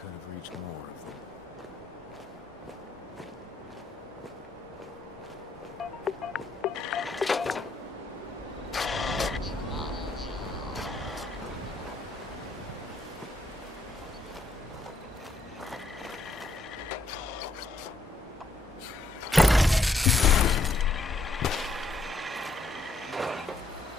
could have reached more of them.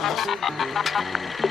Thank you.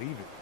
leave it.